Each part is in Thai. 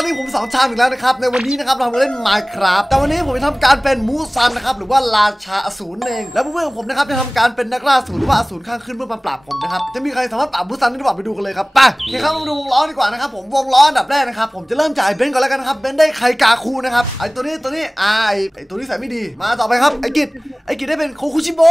ตอนนี้ผมสองชามอีกแล้วนะครับ ในวันนี้นะครับเรามาเล่น Minecraft แต่วันนี้ผมจะทำการเป็นมูซันนะครับหรือว่าราชาอสูรเองแล้วเพื่อนๆของผมนะครับจะทำการเป็นนักล่าอสูรหรือว่าอสูรข้างขึ้นเพื่อมาปราบผมนะครับจะมีใครสามารถปราบมูซันได้หรือเปล่าไปดูกันเลยครับไปโอเคครับมาดูวงล้อดีกว่านะครับผมวงล้ออันดับแรกนะครับผมจะเริ่มจากไอ้เบนซ์ก่อนแล้วกันนะครับเบนซ์ได้ไคกาคูนะครับไอ้ตัวนี้ตัวนี้อ่าไอ้ไอ้ตัวนี้ใส่ไม่ดีมาต่อไปครับไอ้กิจไอ้กิจได้เป็นโคคุชิโบ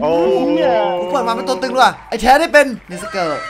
โอ้กูเปิดมาเป็นตัวตึงด้วยไอ้แท้ได้เป็นเนสเกอร์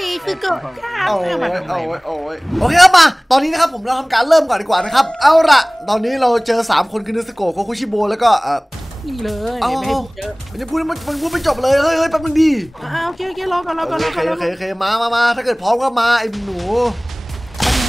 นี่คือเกิดยากโอ้มากยโอ้ยโอ้ยโอเคครับมา ตอนนี้นะครับผมเราทำการเริ่มก่อนดีกว่านะครับ เอาละตอนนี้เราเจอ 3 คนคือเนสโกะโคคุชิโบแล้วก็เออนี่เลยเอาไม่ให้พูดเยอะมันจะพูดมันมันพูดไม่จบเลย เฮ้ยเฮ้ยแป๊บนึงดิอ่าโอเคโอเครอก่อนรอโอก่อนรอเคก่อนรโออเคก่อนโอเคมามามาถ้าเกิดพร้อมก็มาไอ้หนู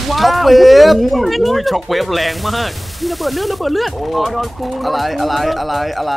ว้า shockwave อุ้ย shockwave แรงมากนี่ระเบิดเลือดระเบิดเลือดโอ้โดนกูอะไรอะไรอะไรอะไร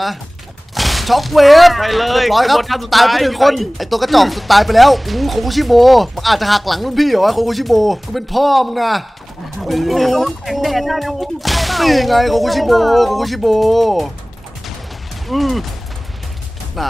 ฮะ shockwave ไปเลยเรียบร้อยครับขบวนท่าสุดตาท้ายตายไปหนึ่งคน ไอตัวกระจอกสุดตายไปแล้ว อู้โคคุชิโบมันอาจจะหักหลังรุ่นพี่เหรอวะโคคุชิโบกูเป็นพ่อมึงนะนี่โดนแสงแดดได้นะกูถูกได้เปล่านี่ไงโคคุชิโบโคคุชิโบอือไหน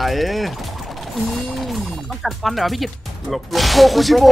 อืมต้องกัดฟันหน่อยวะพี่กิตหลบหลบโคคุชิโบ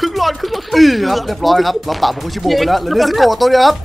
ครึ่งหลอดครึ่งหลอดอือครับเรียบร้อยครับ เราปราบโคคุชิโบไปแล้วเหลือเนสโกะตัวเดียวครับ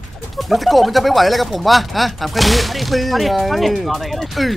เนสโกะมันจะไม่ไหวอะไรกับผมวะฮะถามแค่นี้นี่ไงอือ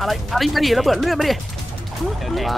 อะไรอะไรมาดิระเบิดเลือดมาดิ มา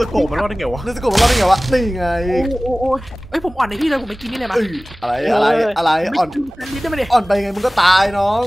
ตะโกนมันรอดได้ไงวะเนสโกะมันรอดได้ไงวะนี่ไงโอ้โอ้โอ้เอ้ยผมอ่อนในพี่เลยผมไม่กินนี่เลยมาอือะไรอะไรอะไรอ่อนกินแซนด์วิชได้มาดิอ่อนไปไงมึงก็ตายน้อง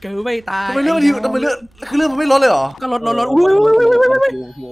เกิดไม่ตายทำไมเรื่องมันทีทำไมเรื่องคือเรื่องมันไม่ลดเลยเหรอก็ลดลดลดอุ้ย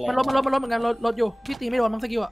มันลดมันลดมันลดเหมือนกันลดลดอยู่พี่ตีไม่โดนมั้งสกิลอะ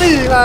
นี่ไง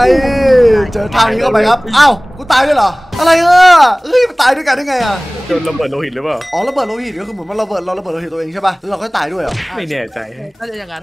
เจอทางนี้เข้าไปครับอ้าวกูตายด้วยเหรออะไรเออเอ้ยมันตายด้วยกันได้ไงอะโดนระเบิดโลหิตหรือเปล่าอ๋อระเบิดโลหิตก็คือเหมือนว่าระเบิดเราระเบิดโลหิตตัวเองใช่ป่ะแล้วเราก็ตายด้วยเหรอไม่แน่ใจน่าจะอย่างนั้น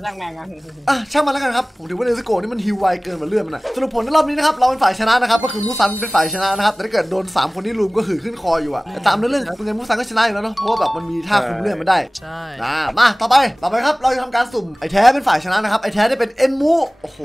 อะช่างมันแล้วกันครับผมถือว่าเนสโกะนี่มันฮิวไวเกินกว่าเลื่อนมันอะสรุปผลในรอบนี้นะครับเราเป็นฝ่ายชนะนะครับก็คือมูซันเป็นฝ่ายชนะนะครับแต่ถ้าเกิดโดน 3 คนที่ลุมก็หือขึ้นคออยู่อะแต่ตามเนื้อเรื่องเป็นไงมูซันก็ชนะอยู่แล้วเนาะเพราะว่าแบบมันมีท่าคุมเลื่อนมันได้ใช่อ่ามาต่อไปต่อไปครับเราจะทำการสุ่มไอ้แท้เป็นฝ่ายชนะนะครับไอ้แท้ได้เป็นเอ็นมูโอ้โห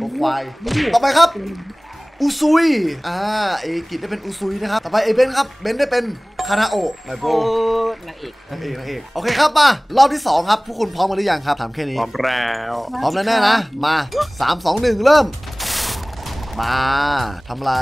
ตัวควายต่อไปครับ อุซุย อ่า เอกิจได้เป็นอุซุยนะครับ ต่อไปเอเบนครับ เบนได้เป็นคานาโอะไมโบรนางเอกนางเอกนางเอก โอเคครับมา รอบที่ 2 ครับ ผู้คุณพร้อมกันหรือยังครับ ถามแค่นี้ พร้อมแล้ว พร้อมแล้วแน่นะ มา 3 2 1 เริ่ม มาทำอะไร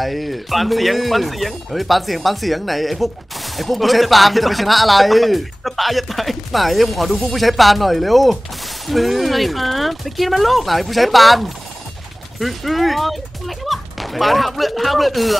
ปันเสียงปันเสียง เฮ้ยปันเสียงปันเสียงไหนไอ้พวกไอ้พวกผู้ใช้ปลามันจะไปชนะอะไร จะตายจะตายไหนผมขอดูพวกผู้ใช้ปลาหน่อยเร็วอืมอะไรครับไปกินมันลูกไหนผู้ใช้ปลาเฮ้ยเฮ้ยอะไรกันวะ ปลาห้ามเลือดห้ามเลือดเอือ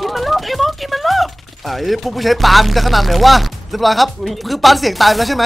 กินมันลูกไอ้โมกินมันลูกไหนพวกผู้ใช้ปลามันจะขนาดไหนวะเรียบร้อยครับ คือปานเสียงตายไปแล้วใช่ไหม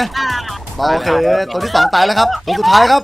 โอเคตัวที่สองตายแล้วครับตัวสุดท้ายครับ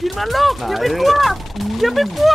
กินมันลูกไหนอย่าไปกลัวอย่าไปกลัว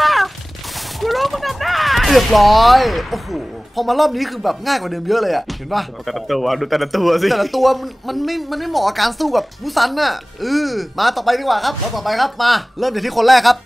กูรู้มึงทำได้เรียบร้อยโอ้โหพอมารอบนี้คือแบบง่ายกว่าเดิมเยอะเลยอะเห็นป่ะดูแต่ละตัวดูแต่ละตัวสิแต่ละตัวมันมันไม่มันไม่เหมาะกับการสู้กับมูซันน่ะเออมาต่อไปดีกว่าครับเราต่อไปครับมา เริ่มจากที่คนแรกครับ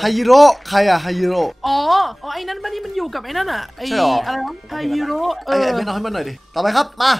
ไฮยิโร่ใครอะไฮยิโร่อ๋อ อ๋อ ไอ้นั่นมันนี่มันอยู่กับไอ้นั่นอะไอ้ใช่หรอออะไรวะไอฮีโร่เอไอ้อไอ้เบนเอาให้มันหน่อยดิ ต่อไปครับ มา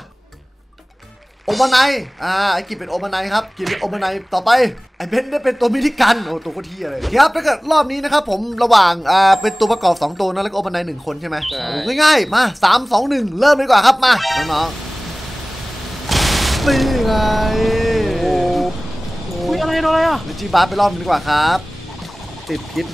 โอบานายอ่า ไอ้กิจเป็นโอบานายครับ กิจเป็นโอบานายต่อไป ไอ้เบนได้เป็นตัวมินิกัน โอ้ ตัวโคตรเที่ยเลยครับ ถ้าเกิดรอบนี้นะครับผมระหว่าง อ่า เป็นตัวประกอบ 2 ตัวนะ แล้วก็โอบานายหนึ่งคนใช่ไหมโอ้ง่ายๆ มา 3 2 1 เริ่มเลยดีกว่าครับ มา น้องๆนี่ไงอุ้ยอะไรโดนอะไรอะลิจิบาร์ไปรอบนึงดีกว่าครับ ติดพิษ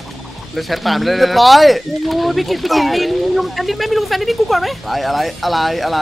แล้วใช้ปลาไม่ได้เลเรียยบนะร้อย โอ้ยพี่กิตพี่กิตมีมีลุงแซนดี้ไหม่มีลุงแซนดี้นี่กูก่อนไหมอะไรอะไรอะไรอะไร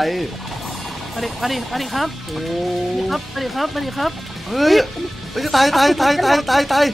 มาดิมาดิมาดิครับโอ้ครับมาดิครับมาดิครับเฮ้ยเฮ้ยจะตายตายตายตายตายตาย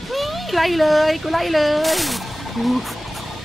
ไล่เลยกูไล่เลย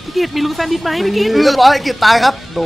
พี่กิตมีลุงแซนดี้ไหมพี่กิตเรียบร้อยไอ้กิจตายครับ โด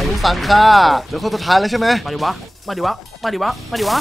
นลูกสันฆ่าเดี๋ยวคนสุดท้ายแล้วใช่ไหมมาดิวะมาดิวะมาดิวะมาดิวะ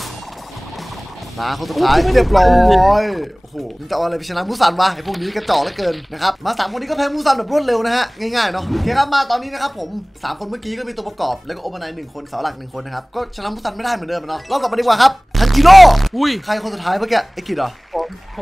มาคนสุดท้ายเรียบร้อยโอ้โหมึงจะเอาอะไรไปชนะมูซันวะไอ้พวกนี้กระจอกเหลือเกินนะครับมาสามคนนี้ก็แพ้มูซันแบบรวดเร็วนะฮะง่ายๆเนาะโอเคครับมาตอนนี้นะครับผมสามคนเมื่อกี้ก็มีตัวประกอบแล้วก็โอบานายหนึ่งคนเสาหลักหนึ่งคนนะครับก็ชนะมูซันไม่ได้เหมือนเดิมอะเนาะรอบต่อไปดีกว่าครับทันจิโร่อุ้ยใครคนสุดท้ายเมื่อกี้ไอ้กิจเหรอผ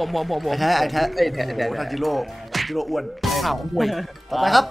มผมผมผมไอ้แท้ไอ้แท้ไอ้แท้ไอ้แท้โอ้โหทันจิโร่ทันจิโร่อ้วนข่าวห่วยต่อไปครับ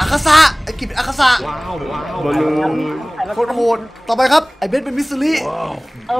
อาคาซาไอ้กิจเป็นอาคาซาว้าวว้าวบอลลูนโคตรโหดต่อไปครับไอ้เบนซ์เป็นมิตสึริเอ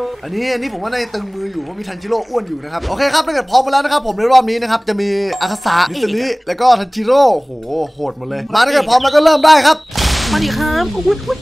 ออันนี้อันนี้ผมว่าในตึงมืออยู่เพราะมีทันจิโร่อ้วนอยู่นะครับโอเคครับถ้าเกิดพร้อมมาแล้วนะครับผมในรอบนี้นะครับจะมีอาคาสะมิสลิแล้วก็ทันจิโร่โอ้โหโหดหมดเลย มาถ้าเกิดพร้อมแล้วก็เริ่มได้ครับมาดิครับอุ้ยอุ้ย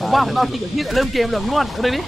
ผมว่าผมเอาจริงกับที่เริ่มเกมเลยพี่ม่อนเอาเลยนี่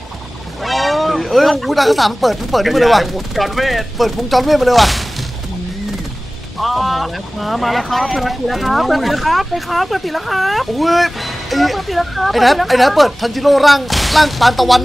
เอ้ยอุ้ยอาคาสะมันเปิดมันเปิดนี่มาเลยว่ะจอห์นเวทเปิดวงจรเวทมาเลยว่ะอ๋อ มาแล้วครับมาแล้วครับเปิดติแล้วครับเปิดติแล้วครับไปครับเปิดติแล้วครับโอ้ยไอ้เปิดติแล้วครับไอ้แนบไอ้แนบเปิดทันจิโร่ร่างร่างปานตะวัน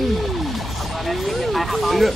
ตายครับเออ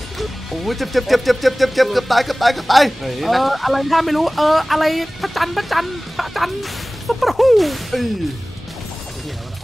โอ้ยเจ็บเจ็บเจ็บเจ็บเจ็บเจ็บเจ็บเกือบตายเกือบตายเกือบตายไหนเอนะออะไรถ้าไม่รู้เอออะไรพระจันทร์พระจันทร์พระจันทร์สปรูเอ้ย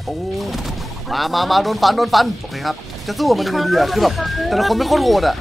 โอ้มามามาโดนฟันโดนฟันโอเคครับจะสู้กับมันยังไงดีอะคือแบบแต่ละคนไม่โคตรโหดอะ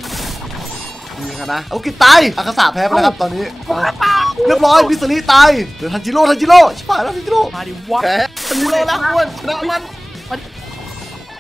ดีกันนะเอากินตายอาคาสาแพ้ไปแล้วครับตอนนี้เอาตา เรียบร้อยมิสลีตายเหลือทันจิโร่ทันจิโร่ชิบหายแล้วทันจิโร่มาดิวะแพ้ยูโรแล้วอ้วนชนะมัน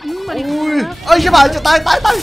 อืมมาดิอุ้ยเอ้ยชิบหายจะตายตายตาย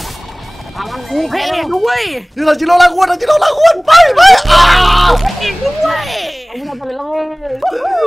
ทำมันกูเพเองด้วยนี่ทันจิโร่ล้างอ้วนทันจิโร่ล้างอ้วนไปไปอ้าวเองด้วยไม่ทำไปเลย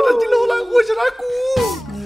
ทันจิโร่ล้างอ้วนชนะกู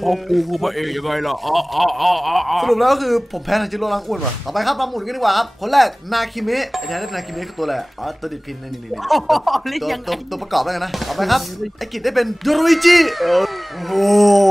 โอ้กูกูพระเอกยังไงล่ะอ๋ออ๋ออ๋ออ๋อสรุปแล้วก็คือผมแพ้ทันจิโร่ล้างอ้วนว่ะต่อไปครับมาหมุนกันดีกว่าครับ คนแรกนาคิเมะไอ้แทนนาคิเมะคือตัวอะไรอ๋อตัวดิดพินนี่นี่นี่โอ้โหเล่นตัวยังไงตัวตัวประกอบแล้วกันนะต่อไปครับไอ้กิจได้เป็นโยโรอิจิเออโอ้โห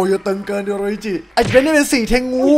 อย่าตึงเกินโยโรอิจิไอ้เบนได้เป็นฮันเทงงู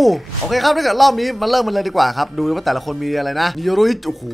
โอเคครับถ้าเกิดรอบนี้มาเริ่มมันเลยดีกว่าครับดูว่าแต่ละคนมีอะไรนะมีโยโรอิจิโอ้โห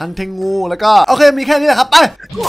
ฮันเทงงูแล้วก็โอเคมีแค่นี้แหละครับไปโอ้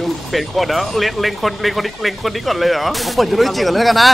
ยเปลี่ยนก่อนนะเล็งเล็งคนเล็งคนนี้เล็งคนนี้ก่อนเลยเหรอผมเปิดโยโรอิจิก่อนเลยแล้วกันนะ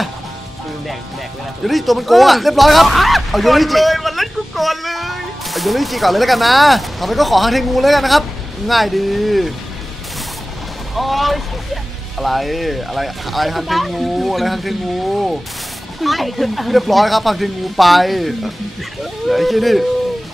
คือแดกแดกเวลาโยโรอิจิตัวมันโกงอะเรียบร้อยครับเอาโยก่อโรนอิจิเลยมันเล่นกูก่อนเลยเอาโยโรอิจิก่อนเลยแล้วกันนะต่อไปก็ขอฮันเทงูเลยกันนะครับ ง่ายดีโอ้ยอะไรอะไรอะไรฮันเทงูอะไรฮันเทงูเรียบร้อยครับฮันเทงูไปเดี๋ยวไอ้ที่นี่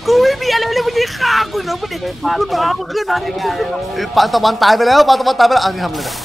กูไม่มีอะไรเลยมึงยิงฆ่ากูนะมึงเด็กขึ้นมามึงขึ้นมาดิมึงขึ้นมาเอ้ยปานตะวันตายไปแล้วปานตะวันตายไปแล้วอันนี้ทำอะไรเนี่ย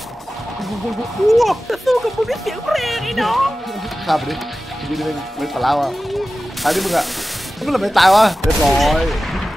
กูจะสู้กับมึงด้วยเสียงเพลงไอ้น้องข้ามไปดิยืนเป็นไม่ปลาแล้วอะตายดิมึงอะเมื่อไหร่ไม่ตายวะเรียบร้อยโอ้โห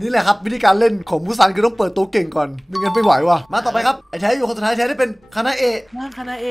นี่แหละครับวิธีการเล่นของมูซันคือต้องเปิดตัวเก่งก่อนไม่งั้นไม่ไหวว่ะมาต่อไปครับไอ้แท้อยู่คนสุดท้ายแท้ได้เป็นคานาเอะนั่งคณะเอ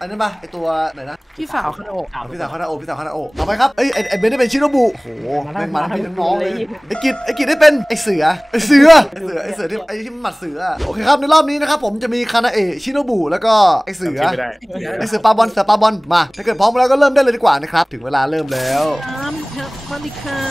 อันนั้นปะไอ้ตัวไหนนะพี่สาวคณะโอกเอาพี่สาวคานาโอะพี่สาวคานาโอะต่อไปครับเอ้ยไอ้ไอ้เบนได้เป็นชิโนบุโอ้โหแม่งมาทั้งพี่ทั้งน้องเลยไอ้กิจไอ้กิจได้เป็นไอ้เสือไอ้เสือไอ้เสือไอ้เสือที่ไอ้ที่มันหมัดเสืออะโอเคครับในรอบนี้นะครับผมจะมีคานาเอะชิโนบุแล้วก็ไอ้เสือจำชื่ไม่ได้ไอ้เสือปลาบอลเสือปลาบอลมาถ้าเกิดพร้อมแล้วก็เริ่มได้เลยดีกว่านะครับถึงเวลาเริ่มแล้ว ครับครับมาดิครั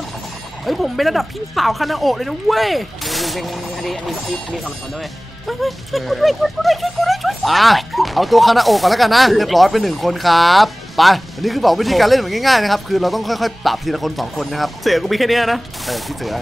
บ เฮ้ยผมเป็นระดับพี่สาวคณะโอเลยนะเว้ยเป็นอันนี้อันนี้มีสองคนด้วยช่วยกูด้วยช่วยกูด้วยช่วยกูด้วยช่วยอะเอาตัวคานาโอะก่อนแล้วกันนะเรียบร้อยเป็นหนึ่งคนครับไปอันนี้คือบอกวิธีการเล่นแบบง่ายๆนะครับคือเราต้องค่อยๆปรับทีละคนสองคนนะครับเสือกูมีแค่นี้นะเออพี่เสือ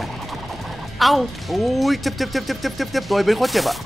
เอ้าอุ้ยเจ็บเจ็บเจ็บเจ็บเจ็บเจ็บเจ็บตัวไอ้เบนโคตรเจ็บอะ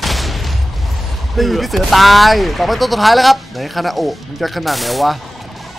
นี่พี่เสือตายต่อไปตัวสุดท้ายแล้วครับไหนคานาโอะมึงจะขนาดไหนวะ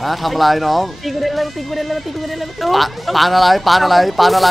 ฮะทำอะไรน้องตีกูได้เลยตีกูได้เลยตีกูได้เลยเออปาปานอะไรปานอะไรปานอะไร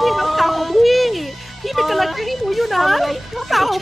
พี่น้องสาวของพี่พี่เป็นกำลังใจให้หนูอยู่นะน้องสาวของ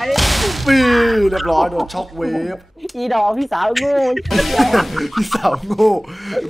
ปีเรียบร้อยโดนช็อกเวฟอีดอกพี่สาวงูพี่สาวโง่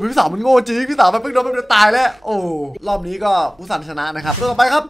พี่สาวมันโง่จริงพี่สาวมันเพิ่งโดนมันตายแล้วโอ้รอบนี้ก็ผู้สันชนะนะครับตัวต่อไปครับ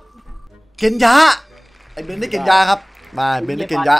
เกนยะไอเบนได้เกนยะครับมาเบนได้เกนยะ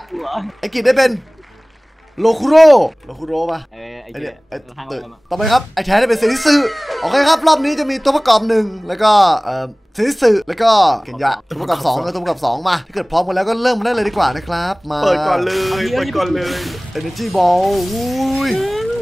ไอกิจได้เป็น โลคุโรโลคุโรป่ะเออไอ้ไอเหี้เนี่ยยไอทางตึเราต่อไปครับ ไอแท้ได้เป็นเซนิสึโอเคครับ รอบนี้จะมีตัวประกอบหนึ่งแล้วก็เอ่อเซนิสึแล้วก็เกนยะตัวประกอบสองแล้วตัวประกอบสองมา ถ้าเกิดพร้อมกันแล้วก็เริ่มกันได้เลยดีกว่านะครับ มา เปิดก่อนเลย เปิดก่อนเลย Energy Ball อุ้ย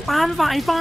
ปานสายฟ้า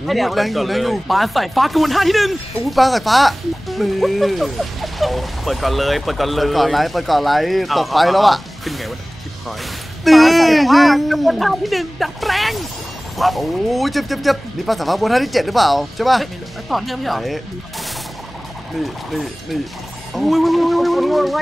อุ้ยแรงอยู่แรงอยู่ปานสายฟ้ากระบวนท่าที่หนึ่งอุ้ยปลาสายฟ้านี่เอาเปิดก่อนเลย เปิดก่อนเลเปิยดก่อนไลท์เปิดก่อนไลท์เอาตกไฟแล้วอะ ขึ้นไงวะชิบหาย ตีปานสากระบวนท่าที่หนึ่งดัดแปลงโอ้ยเจ็บเจ็บเจ็บนี่ปลาสายฟ้าบนท่าที่เจ็ดหรือเปล่าใช่ป่ะเฮ้ยต่อเนื่องไม่ใช่หรอนี่นี่นี่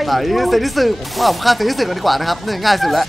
ไหนเซนิสึผมว่าผมฆ่าเซนิสึกันดีกว่านะครับนี่ง่ายสุดแล้ว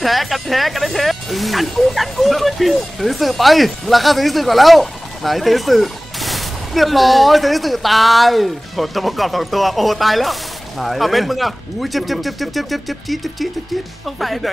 แท้กันแท้กันได้แท้กันกูกันกูกูเซนิสึไปเวลาฆ่าเซนิสึก่อนแล้ว ไหนเซนิสึเรียบร้อยเซนิสึตายโหตัวประกอบสองตัวโอ้ตายแล้ว ไหนเอาเบนมึงอะอุ้ยเจ็บเจ็บเจ็บเจ็บเจ็บเจ็บเจ็บจี๊ดเจ็บจี๊ดเจ็บจี๊ดสงสัยที่ไหน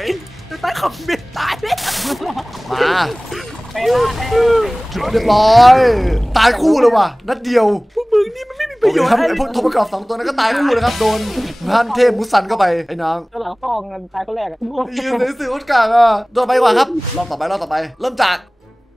จะตายของเบ็ดตายแล้วมาไปว่าแท้เรียบร้อยตายคู่เลยว่ะนัดเดียวพวกมึงนี่มันไม่มีปโอระเคโยชน์ครับอะไรไอพวกตัวประกอบสองตัวนั้นก็ตายคู่เลยครับโดนท่านเทพมุสันเข้าไปไอ้น้องตัวหลังฟองกันตายคนแรกอะยืนในสื่อคนกลางอะต่อไปดีกว่าครับรอบต่อไปรอบต่อไป เริ่มจาก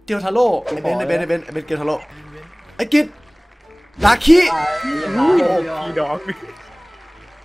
เกียวทาโร่ไอเบนไอเบนไอเบนไอเบนเกียวทาโร่ไอกิดดาคิพี่ดอก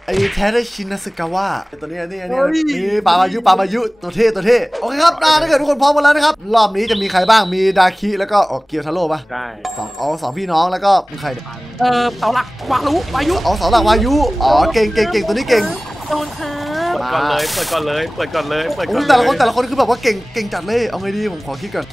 ไอแทได้ชินาสึกาวะไอ้ตัวนี้อันนี้อันนี้นี่ปามายุปามายุตัวเท่ตัวเท่โอเคครับนะถ้าเกิดทุกคนพร้อมกันแล้วนะครับ รอบนี้จะมีใครบ้างมีดาคิแล้วก็อ๋อเกียวทาโร่ปะได้สองอ๋อสองพี่น้องแล้วก็มึงใครเนี่ยเออเสาหลักวางรู้วายุอ๋อเสาหลักวายุอ๋อเก่งเก่งเก่งตัวนี้เก่งโดนครับเปิดก่อนเลยเปิดก่อนเลยเปิดก่อนเลยเปิดก่อนอุ้ยเลยแต่ละคนแต่ละคนคือแบบว่าเก่งเก่งจัดเลยเอาไงดีผมขอคิดก่อน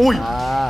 อุ้ยอ่า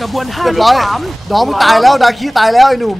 กระบวนท่าเรียบร้อยที่สามน้องมึงตายแล้วดาคิตายแล้วไอ้หนุ่ม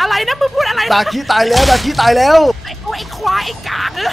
อะไรนะมึงพูดอะไรดาคิตายแล้วดาคิตายแล้วไอ้โอ้ไอ้ควายไอ้กากเออ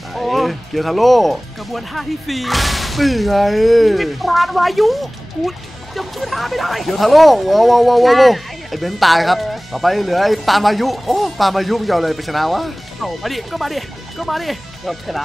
ไหนเกียร์ทาโร่กระบวนท่าที่สี่นี่ไงปราดวายุกูจำชื่อท่าไม่ได้เกียร์ทาโร่ว้าวว้าวว้าวว้าวไอ้เบนซ์ตายครับ ต่อไปเหลือไอ้ปามายุโอ้ปามายุมันจะเอาเลยไปชนะวะเอามาดิก็มาดิก็มาดิรถชนะ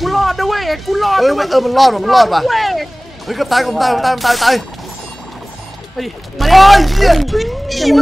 กูรอดด้วยกูรอดเออด้วยมันเออมันรอดว่ะมันรอดว่ะเว้ยเฮ้ยก็ตายผมตายผมตายผมตายตายมาดิมาดิ โอ้ยเหี้ยอ้โห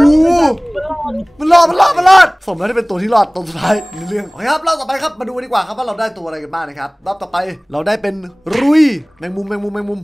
มันรอดมันรอดมันรอดสมแล้วที่เป็นตัวที่รอดตัวสุดท้ายในเรื่องโอเคครับรอบต่อไปครับมาดูดีกว่าครับว่าเราได้ตัวอะไรกันบ้างนะครับรอบต่อไปเราได้เป็นรุยแมงมุมแมงมุมแมงมุม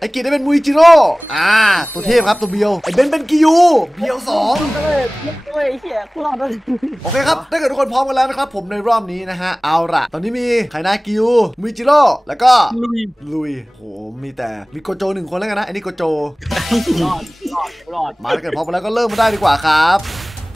ไอ้กิจได้เป็นมุยจิโร่อ่า ตัวเทพครับตัวเบียว ไอ้เบนเป็นกิยู เบียวสองเฮ้ยเฮ้ยเฮียกูรอดแล้วโอเคครับ ถ้าเกิดทุกคนพร้อมกันแล้วนะครับ ผมในรอบนี้นะฮะ เอาละตอนนี้มีไคนากิยูมุยจิโร่ แล้วก็ลุย ลุยโห มีแต่ มีโกโจหนึ่งคนแล้วกันนะ อันนี้โกโจ รอด รอด รอด มาถ้าเกิดพร้อมกันแล้วก็เริ่มมาได้ดีกว่าครับ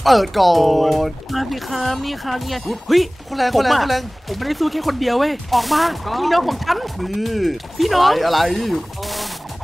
เปิดก่อนมาสิครับนี่ครับเนี่ยเฮ้ยคนแรงคนแรงคนแรงผมไม่ได้สู้แค่คนเดียวเว้ยออกมาพี่น้องของฉันนี่พี่น้องอะไรอะไร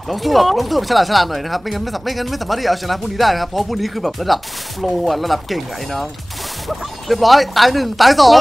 ลองสู้แบบลองสู้แบบฉลาดฉลาดหน่อยนะครับไม่งั้นไม่สามไม่งั้นไม่สามารถที่จะเอาชนะพวกนี้ได้นะครับเพราะว่าพวกนี้คือแบบระดับโปรอะระดับเก่งอะไอ้น้อง เรียบร้อยตายหนึ่งตายสอง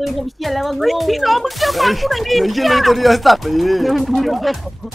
ลืมผมเชียร์แล้วว่าเฮ้ยโง่พี่น้องมึงเชื่อฟังกูหน่อยดิเหลือยี่ลือตัวเดียวไอ้สัตว์นี่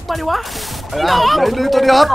มาดิวะไอ้นะเหลือลือตัวเดียวครับ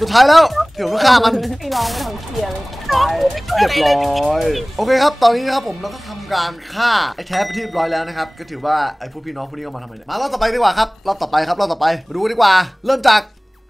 สุดท้ายแล้วเดี๋ยวต้องฆ่ามันพี่น้องไม่ทำเชียร์เลยน้องตายกูไม่ช่วยเรีอะยบไรเลยร้อยโอเคครับ ตอนนี้นะครับผมเราก็ทำการฆ่าไอ้แท้ไปที่เรียบร้อยแล้วนะครับ ก็ถือว่าไอ้พวกพี่น้องพวกนี้ก็มาทำไมเนี่ยมารอบต่อไปดีกว่าครับรอบต่อไปครับรอบต่อไปมาดูกันดีกว่า เริ่มจาก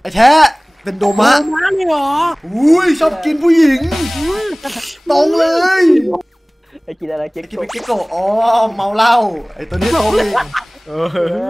ไอ้แท้ เป็นโดมะมาเลยเหรออุ้ยชอบกินผู้หญิงตรงเลยไอ้กินอะไรเก๊กไอ้กินเป็นกิ๊กโกะอ๋อเมาเหล้าไอ้ตัวนี้ตรงอีก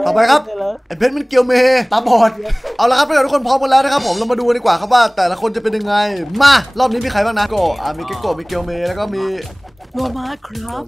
ต่อไปครับไอ้เพชรมันเกียวเมตาบอดเอาละครับถ้าเกิดทุกคนพร้อมกันแล้วนะครับผมเรามาดูกันดีกว่าครับว่าแต่ละคนจะเป็นยังไงมารอบนี้มีใครบ้างนะโกะอะมีกิ๊กโกะมีเกียวเมแล้วก็มี โลมาครับ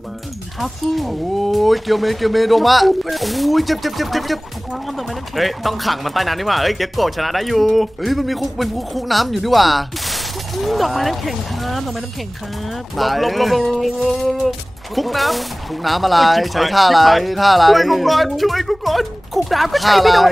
ฮัฟฟูโอ้ยเกียวเมเกียวเมโดมะโอ้ยเจ็บเจ็บเจ็บเจ็บเจ็บความต่อไปน้ำแข็งเฮ้ยต้องขังมันใต้น้ำนี่หว่าเฮ้ยเก็กโกะชนะได้อยู่เฮ้ยมันมีคุกมันคุกคุกน้ำอยู่นี่หว่าดอกไม้น้ำแข็งครับดอกไม้น้ำแข็งครับไหนลบลบลบลบลบลบคุกน้คุกน้ำอะไรใช้ท่าอะไรท่าอะไรำช่วยกูก่อนช่วยกูก่อนคุกดาบก็ท่าใช้อะไรไม่ได้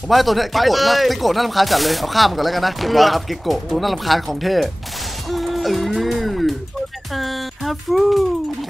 ผมว่าตัวเนี้ยกิ๊กโกะน่าไปเลยกิ๊กโกะน่ารำคาญจัดเลยเอาข้ามมันก่อนแล้วกันนะเรียบร้อยครับกิ๊กโกะตัวน่ารำคาญของเท่เออ ฮัฟฟู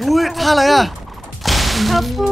อุ้ยท่าอะไรอะฮัฟฟู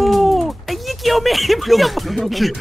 ไอ้ยี่เกียวเมย์ไม่ยอม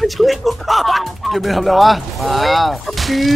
มาช่วยกูก่อนเกียวเมทำอะไรวะมากี้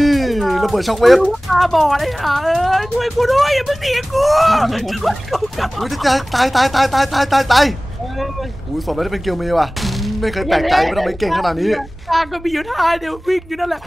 ระเบิดช็อคเวฟรู้ว่าตาบอดไอ้ห่าเออช่วยกูด้วยอย่าเพิ่งหนีกูช่วยกูก่อนอุ้ยจะตายตายตายตายตายตายตายอุ้ยสมแล้วได้เป็นเกียวเมว่ะอืมไม่เคยแปลกใจว่าทำไมเก่งขนาดนี้ตาก็มีอยู่ท่าเดียววิ่งอยู่นั่นแหละ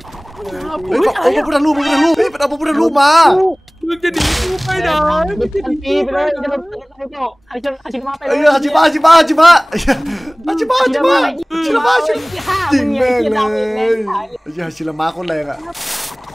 เฮ้ยเอาพระพุทธรูปพระพุทธรูปเฮ้ยเป็นเอาพระพุทธรูปมา มึงจะหนีกูไปไหนมันทันทีไปเลยจะมันไอ้โก้ไอ้ชิฮาชิมาไปเลเอ้ยยฮาจิบะฮาจิบะฮาจิบะฮาจิบะฮาจิบะฮาจิบะชิจริงแม่งเลยไอ้เหี้ยชิลามะโคนแรงอะ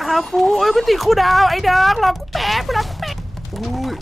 อาฟูโอ้ยมันติดคู่ดาวไอ้ดาร์กหรอกกูแป๊กกูรักกูแป๊กอุ้ย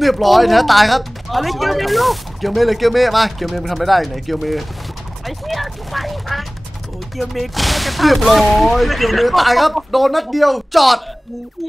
เรียบร้อยแท้ตายครับอะไรเกี่ยวเนี่ยลูกเกียวเมเลยเกียวเมมาเกียวเมมันทำไม่ได้ไหนเกียวเมไอ้เชี่ยกูไปไป โอ้เกี่ยวเมย์กูน่าจะเรียบร้อยเกียวเมตายครับ โดนนัดเดียวจอด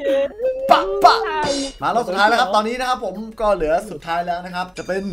เย้ปะปะมารอบสุดท้ายแล้วครับ ตอนนี้นะครับผมก็เหลือสุดท้ายแล้วนะครับ จะเป็น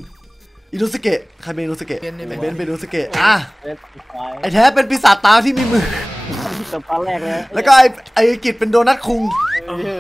อินุสเกะใครเป็นอินุสเกะเป็นเป็นเป็นอินุสเกะอะเล่นไปไอแท้เป็นปีศาจตาที่มีมือแต่ตอนแรกเลยแล้วก็ไอไอกิจเป็นโดนัทคุง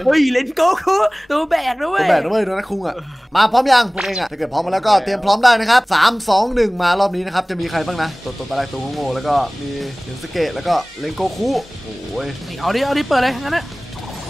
เฮ้ยเลนโก้คือตัวแบกนะเว้ยตัวแบกนะเว้ยโดนัทคุงอะมาพร้อมยังพวกเองอะถ้าเกิดพร้อมมาแล้วก็เตรียมพร้อมได้นะครับ3 2 1มารอบนี้นะครับจะมีใครบ้างนะตัวตัวตะไลตัวโง่ๆแล้วก็มีอินุสเกะแล้วก็เลนโกคุโอ้ยนี่เอาดิเอาดิเปิดเลยงั้นนะ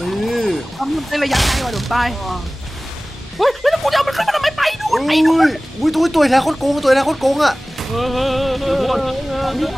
นี่ทำในระยะไกลกว่าเดี๋ยวตายเฮ้ยแล้วกูจะเอามันขึ้นมาทำไมไปดูอุ้ยอุ้ยตัวตัวแท้โคตรโกงตัวแท้โคตรโกงอะโ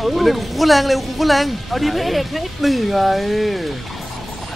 อ้ยเลนโกคุแรงเลยคุโคตรแรงเอาดิพระเอกพระเอกนี่ไง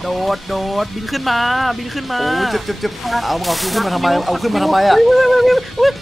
โดดโดดบินขึ้นมาบินขึ้นมาโอ้ยเจ็บเจ็บเจ็บเอามึงเอาขึ้นมาทำไมเอาขึ้นมาทำไมอะ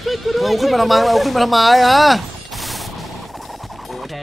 ช่วยกูด้วยเอาขึ้นมาทำไมเอาขึ้นมาทำไมฮะ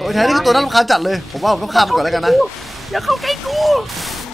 ตัวแท้นี่คือตัวน่ารำคาญจัดเลย ผมว่าผมต้องข้ามมันก่อนแล้วกันนะอย่าเข้าใกล้กู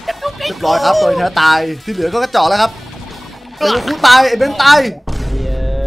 อย่าเข้าใกล้เรียกูบร้อยครับตัวแท้ตายที่เหลือก็กระจอกแล้วครับไอ้คู่ตายไอ้เบนตาย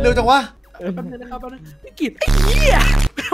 เร็วจังวะ แป๊บนึงนะครับแป๊บนึงพี่กิตไอ้เหี้ย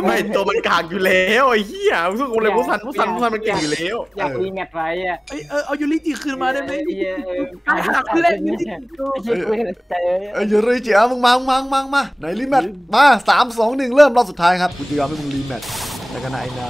ไม่ตัวมันกากอยู่แล้วไอ้เหี้ยมึงสู้กับเลยมุสันมุสันมุสันมันเก่งอยู่แล้วอยากรีแมทไรอะเอ้ยเออเอายูริจิคืนมาได้ไหมไอ้เหี้ยเออตายหักเล่นยูริจิไอ้เหี้ยกูเห็นใจเลยเอ้ยอย่าเลยเจียมึงมามึงมามึงมามึงมาไหนรีแมทมาสามสองหนึ่งเริ่มรอบสุดท้ายครับกูจะยอมให้มึงรีแมทแล้วกันนะไอ้น้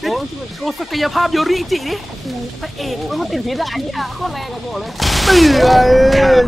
โอ้ยโชว์ศักยภาพยูริจินี่โอ้โหพระเอกมันติดพิษอะไอ้เหี้ยโคตรแรงกับโบเลยำนี่ไง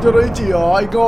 โยโรอิจิอ๋อไอ้โง่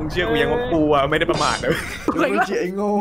มึงเชื่อกูยังว่ากูอะไม่ได้ประมาทนะโยโรอิจิไอ้โง่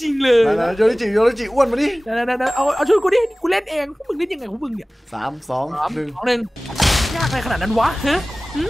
จริงเลยไหนๆโยโรอิจิโยโรอิจิอ้วนมาดินั่นๆๆเอาเอาช่วยกูดิกูเล่นเองพวกมึงเล่นยังไงพวกมึงเนี่ยสามสองสามหนึ่งสองหนึ่งยากอะไรขนาดนั้นวะฮะหึ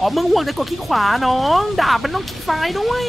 อ๋อมึงห่วงแต่กดคลิกขวาน้องดาบมันต้องคลิกซ้ายด้วย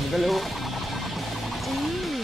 มึงก็รู้อืม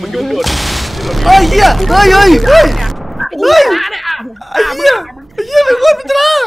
มึงโดนโดดเฮ้ยเฮียเฮ้ยเฮ้ยเฮ้ยเฮ้ยเนี่ยอะไอ้เหี้ยไอ้เหี้ยเป็นคนพิจารณา